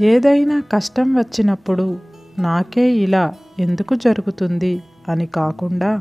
ఏదైనా కష్టం వచ్చినప్పుడు నాకే ఇలా ఎందుకు జరుగుతుంది అని కాకుండా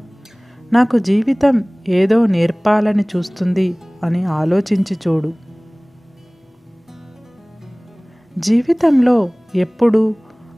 నాకు జీవితం ఏదో నేర్పాలని చూస్తుంది అని ఆలోచించి చూడు. జీవితంలో ఎప్పుడు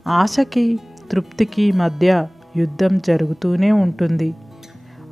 ఆశకి తృప్తికి మధ్య యుద్ధం జరుగుతూనే ఉంటుంది.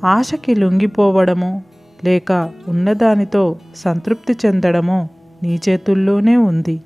ఆశకి లొంగిపోవడమో లేక ఉన్నదానితో సంతృప్తి చెందడమో నీ చేతుల్లోనే ఉంది.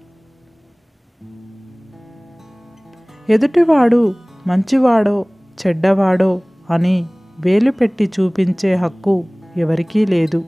ఎదుటివాడు మంచివాడో చెడ్డవాడో అని వేలు పెట్టి చూపించే హక్కు ఎవరికీ లేదు.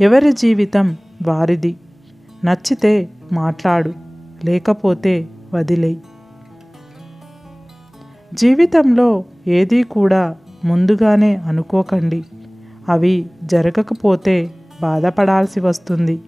ఎవరి జీవితం వారిది. నచ్చితే మాట్లాడు లేకపోతే వదిలేయి. జీవితంలో ఏదీ కూడా ముందుగానే అనుకోకండి. అవి జరగకపోతే బాధపడాల్సి వస్తుంది.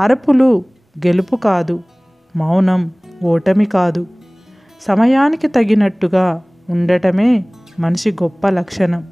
అరుపులు గెలుపు కాదు మౌనం ఓటమి కాదు. సమయానికి తగినట్టుగా ఉండటమే మనిషి గొప్ప లక్షణం.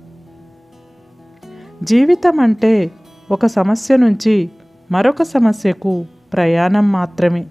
జీవితం అంటే ఒక సమస్య నుంచి మరొక సమస్యకు ప్రయాణం మాత్రమే.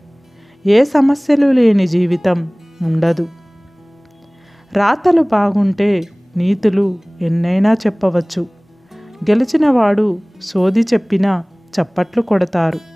ఏ సమస్యలు లేని జీవితం ఉండదు. రాతలు బాగుంటే నీతులు ఎన్నైనా చెప్పవచ్చు. గెలిచినవాడు సోది చెప్పినా చప్పట్లు కొడతారు.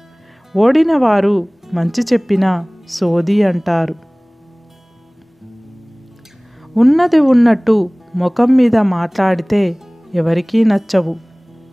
ఓడినవారు మంచి చెప్పిన సోది అంటారు. ఉన్నది ఉన్నట్టు ముఖం మీద మాట్లాడితే ఎవరికీ నచ్చవు.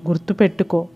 గుర్తుపెట్టుకో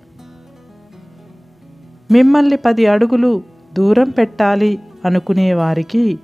మిమ్మల్ని పది అడుగులు దూరం పెట్టాలి అనుకునే వారికి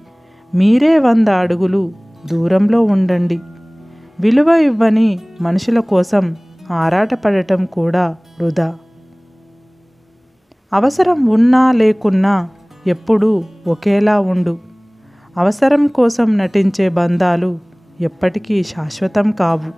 మీరే వంద అడుగులు దూరంలో ఉండండి. విలువ ఇవ్వని మనుషుల కోసం ఆరాటపడటం కూడా వృధా. అవసరం ఉన్నా లేకున్నా ఎప్పుడూ ఒకేలా ఉండు. అవసరం కోసం నటించే బంధాలు ఎప్పటికీ శాశ్వతం కావు.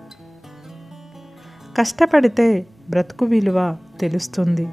కష్టపడితే బ్రతుకు విలువ తెలుస్తుంది.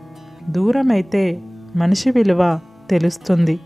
దూరమైతే మనిషి విలువ తెలుస్తుంది.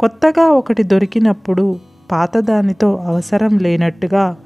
కొత్తగా ఒకటి దొరికినప్పుడు పాతదానితో అవసరం లేనట్టుగా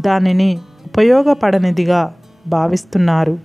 దానిని ఉపయోగపడనిదిగా భావిస్తున్నారు.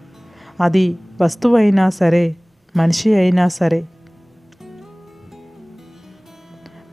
అది వస్తువైనా సరే మనిషి అయినా సరే.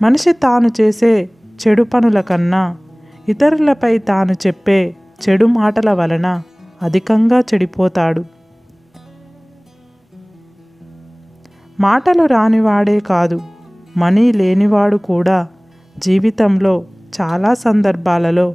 మనిషి తాను చేసే చెడు పనుల కన్నా ఇతరులపై తాను చెప్పే చెడు మాటల వలన అధికంగా చెడిపోతాడు. మాటలు రానివాడే కాదు మనీ లేనివాడు కూడా జీవితంలో చాలా సందర్భాలలో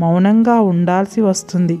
మౌనంగా ఉండాల్సి వస్తుంది.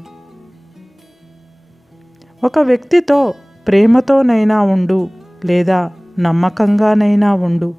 ఒక వ్యక్తితో ప్రేమతోనైనా ఉండు లేదా నమ్మకంగానైనా ఉండు.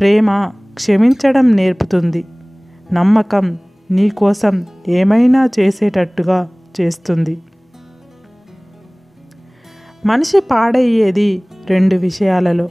ప్రేమ క్షమించడం నేర్పుతుంది. నమ్మకం నీ కోసం ఏమైనా చేసేటట్టుగా చేస్తుంది. మనిషి పాడయ్యేది రెండు విషయాలలో.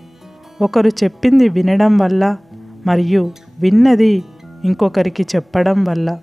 ఒకరు చెప్పింది వినడం వల్ల మరియు విన్నది ఇంకొకరికి చెప్పడం వల్ల.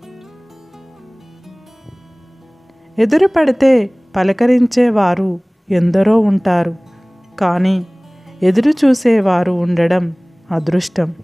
ఎదురుపడితే పలకరించేవారు ఎందరో ఉంటారు కానీ ఎదురు చూసేవారు ఉండడం అదృష్టం.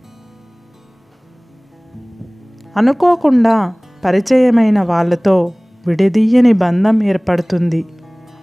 అనుకోకుండా పరిచయమైన వాళ్ళతో విడదీయని బంధం ఏర్పడుతుంది.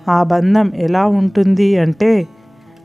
ఆ బంధం ఎలా ఉంటుంది అంటే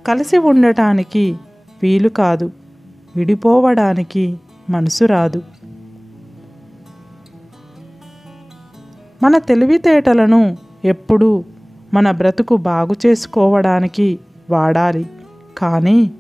కలిసి ఉండటానికి వీలు కాదు విడిపోవడానికి మనసు రాదు. మన తెలివితేటలను ఎప్పుడూ మన బ్రతుకు బాగు చేసుకోవడానికి వాడాలి. కానీ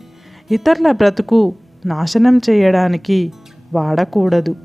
ఇతరుల బ్రతుకు నాశనం చేయడానికి వాడకూడదు.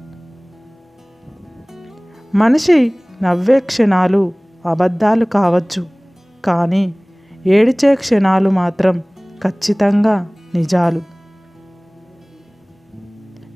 మనిషి నవ్వే క్షణాలు అబద్ధాలు కావచ్చు. కానీ ఏడిచే క్షణాలు మాత్రం ఖచ్చితంగా నిజాలు.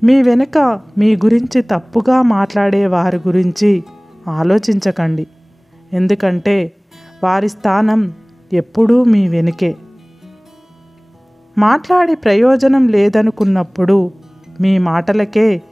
మీ వెనుక మీ గురించి తప్పుగా మాట్లాడే వారి గురించి ఆలోచించకండి. ఎందుకంటే వారి స్థానం ఎప్పుడూ మీ వెనుకే. మాట్లాడి ప్రయోజనం లేదనుకున్నప్పుడు మీ మాటలకే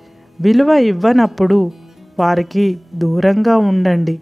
విలువ ఇవ్వనప్పుడు వారికి దూరంగా ఉండండి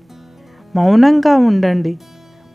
మౌనంగా ఉండండి.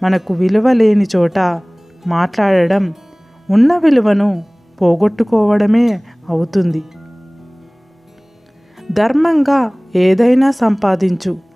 మనకు విలువ లేని చోట మాట్లాడడం ఉన్న విలువను పోగొట్టుకోవడమే అవుతుంది. ధర్మంగా ఏదైనా సంపాదించు.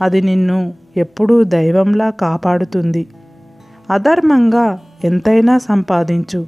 అది నిన్ను ఎప్పుడూ దైవంలా కాపాడుతుంది. అధర్మంగా ఎంతైనా సంపాదించు.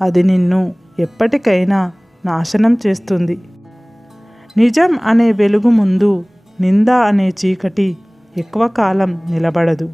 అది నిన్ను ఎప్పటికైనా నాశనం చేస్తుంది. నిజం అనే వెలుగు ముందు నింద అనే చీకటి ఎక్కువ కాలం నిలబడదు.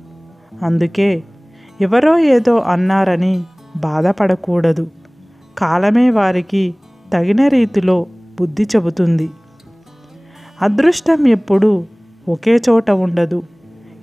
అందుకే ఎవరో ఏదో అన్నారని బాధపడకూడదు. కాలమే వారికి తగిన రీతిలో బుద్ధి చెబుతుంది. అదృష్టం ఎప్పుడు ఒకే చోట ఉండదు.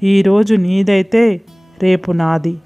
ఈరోజు నీదైతే రేపు నాది.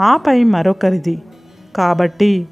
ఆపై మరొకరిది. కాబట్టి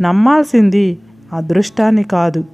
నమ్మాల్సింది అదృష్టాన్ని కాదు.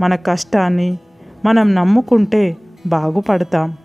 మన కష్టాన్ని మనం నమ్ముకుంటే బాగుపడతాం.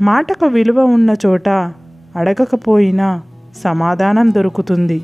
మాటకు విలువ ఉన్న చోట అడగకపోయినా సమాధానం దొరుకుతుంది.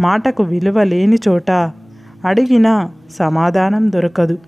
మాటకు విలువ లేని చోట అడిగినా సమాధానం దొరకదు.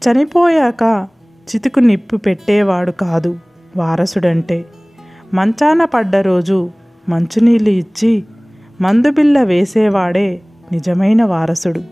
చనిపోయాక చితుకు నిప్పు పెట్టేవాడు కాదు వారసుడంటే. మంచాన పడ్డ రోజు మంచునీళ్ళు ఇచ్చి మందుబిల్ల వేసేవాడే నిజమైన వారసుడు.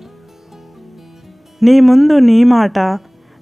నీ ముందు నీ మాట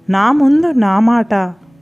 నా ముందు నా మాట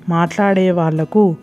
మాట్లాడే వాళ్ళకు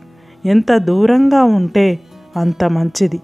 ఎంత దూరంగా ఉంటే అంత మంచిది.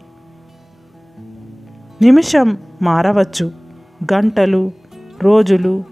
నిమిషం మారవచ్చు గంటలు రోజులు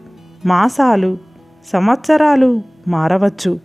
మాసాలు సంవత్సరాలు మారవచ్చు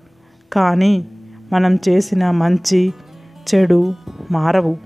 కానీ మనం చేసిన మంచి చెడు మారవు.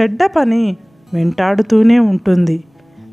చెడ్డ పని వెంటాడుతూనే ఉంటుంది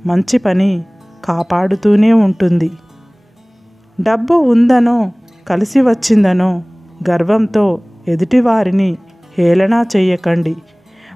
మంచి పని కాపాడుతూనే ఉంటుంది. డబ్బు ఉందనో కలిసి వచ్చిందనో గర్వంతో ఎదుటివారిని హేళన చేయకండి.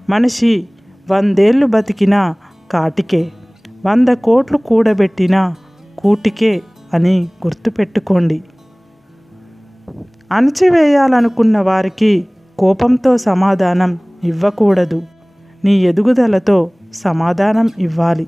మనిషి వందేళ్ళు బతికినా కాటికే వంద కోట్లు కూడబెట్టినా కూటికే అని గుర్తుపెట్టుకోండి. అణచివేయాలనుకున్న వారికి కోపంతో సమాధానం ఇవ్వకూడదు. నీ ఎదుగుదలతో సమాధానం ఇవ్వాలి.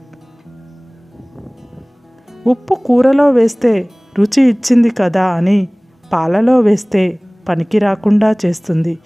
ఉప్పు కూరలో వేస్తే రుచి ఇచ్చింది కదా అని పాలలో వేస్తే పనికి రాకుండా చేస్తుంది.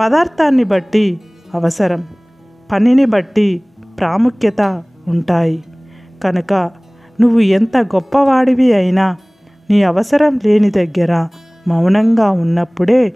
పదార్థాన్ని బట్టి అవసరం. పనిని బట్టి ప్రాముఖ్యత ఉంటాయి. కనుక నువ్వు ఎంత గొప్పవాడివి అయినా నీ అవసరం లేని దగ్గర మౌనంగా ఉన్నప్పుడే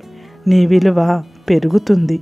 నీ విలువ పెరుగుతుంది.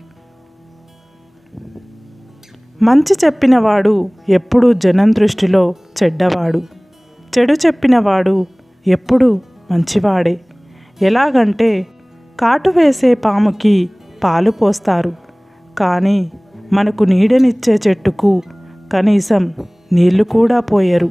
మంచి చెప్పినవాడు ఎప్పుడూ జనం దృష్టిలో చెడ్డవాడు. చెడు చెప్పినవాడు ఎప్పుడూ మంచివాడే. ఎలాగంటే కాటు వేసే పాముకి పాలు పోస్తారు. కానీ మనకు నీడనిచ్చే చెట్టుకు కనీసం నీళ్ళు కూడా పోయరు.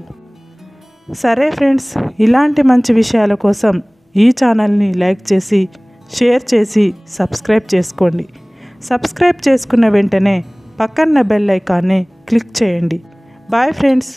సరే ఫ్రెండ్స్ ఇలాంటి మంచి విషయాల కోసం ఈ ఛానల్ని లైక్ చేసి షేర్ చేసి సబ్స్క్రైబ్ చేసుకోండి. సబ్స్క్రైబ్ చేసుకున్న వెంటనే పక్కన్న బెల్ ఐకాన్ని క్లిక్ చేయండి. Bye friends!